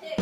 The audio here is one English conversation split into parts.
This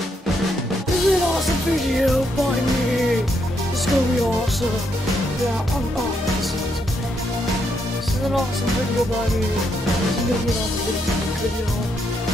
is an awesome video by me. It's gonna be awesome. Yeah, I'm oh, this is awesome. This is an awesome video by me. This is gonna be an awesome video.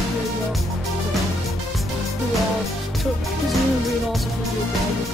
Video. Video. Video. This is gonna be an awesome video by me.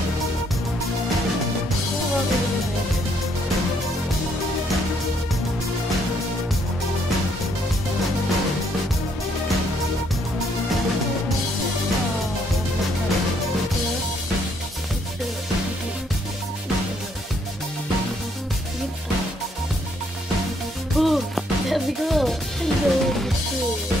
지금 한개 육수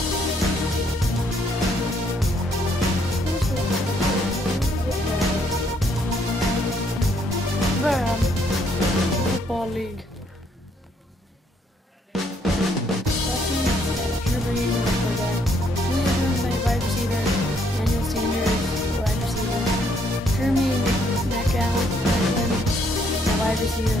wide receiver.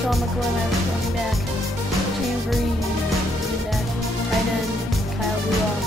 Sean McCoy, my running back. Shane Green, running back. Tight end, Kyle Rudolph.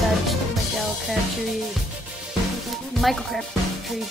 Judge, Miguel Crabtree. Michael Crabtree.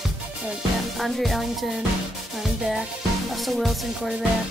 Yeah, Andre Ellington, running back. Russell Wilson, quarterback.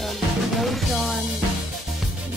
Um, Roshan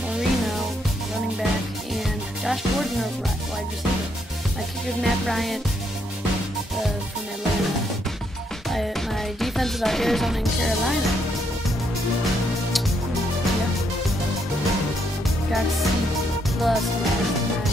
Marino, running back. And Josh Gordon, wide receiver. My kicker's Matt Bryant uh, from Atlanta. My, my defenses are Arizona and Carolina. Yeah. Got C plus last time.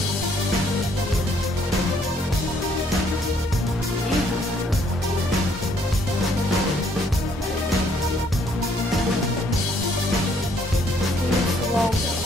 Here's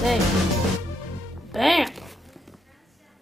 Say. Bam!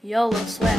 YOLO swag.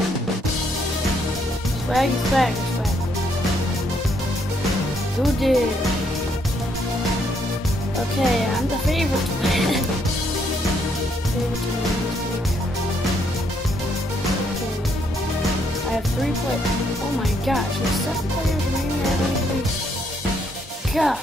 Swaggy swaggy swag. Who did? Okay, I'm the favorite favorite I have three players. Oh my gosh, there's seven players remaining. I three. Gosh.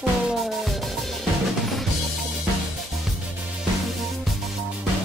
Well,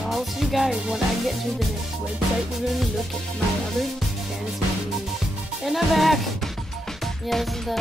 I'll see you guys when I get to the next website. We're going to look at my other fantasy team. And I'm back. Yeah, this is the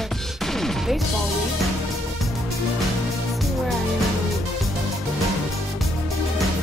baseball league. Let's see where I am.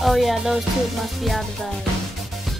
Oh yeah, those two must be out of the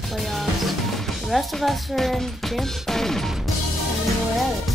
playoffs. The rest of us are in champ fight, and we're at it.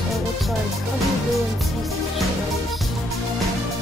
So it looks like Kobe Blue and Shadows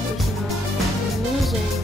facing off. Me saying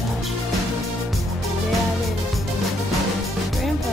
Gosh. My dad and grandpa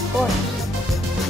Of course.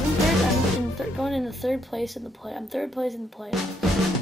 I'm, third, in th going into third place in the play. I'm third place in the playoffs.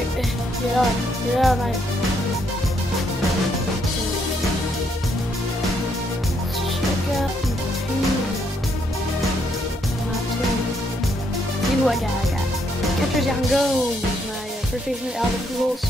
Get out, get out, mate. Check out my team. See who I got, I got. Catcher's Yan Gomes. My uh, first baseman, Albert Pujols.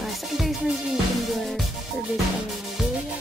My second baseman, Ian Kinsler. Third baseman, Longoria.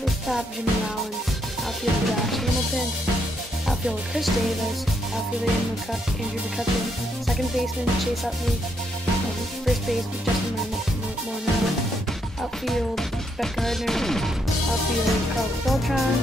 Shortstop, Jimmy Rollins. Outfielder, Josh Hamilton. Outfielder, Chris Davis. Outfielder, Andrew McCutchen. Second baseman, Chase Utley. First base, Justin Morneau. Outfield, Beck Gardner. Outfield, Carl Beltran.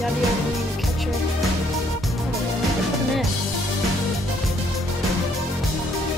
Yadier Molina, catcher. Oh, put him in.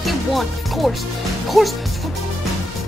He won, of course. Of course. Oh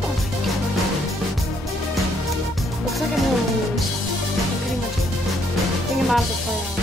my god. Looks like I'm gonna lose. I'm pretty much. I think I'm out of the playoffs.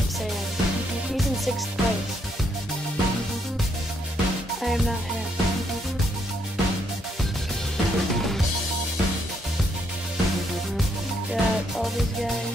I'm saying. He's in sixth place. I am not happy. Got all these guys.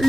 New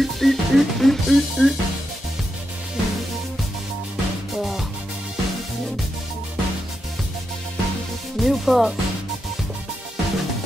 puff.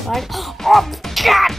Right? Oh God!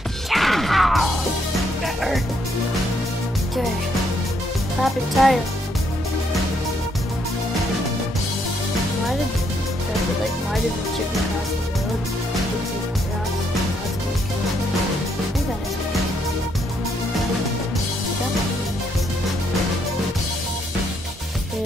Okay. Happy tire. Why did that like why did the chicken cross the road? I think that is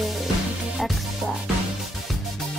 Xbox.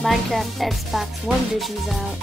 Minecraft Xbox One edition's out.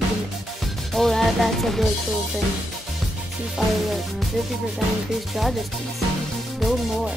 You can- Oh, that, that's a really cool thing. See fireworks. 50% increased draw distance. Build more.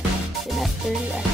In at 30x.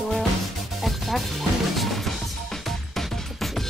Where else? Xbox One edition. Let's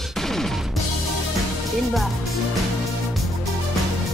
see. Inbox.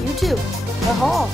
YouTube. The Hall.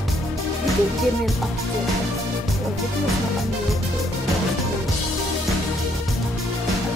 YouTube give me an update. Or give me a.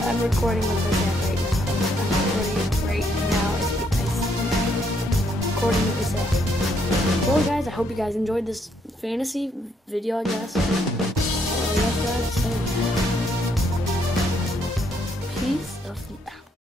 I'm recording with this app right now. I'm recording it right now. It's, it's recording with this app. Well, guys, I hope you guys enjoyed this fantasy video, I guess. Peace of the.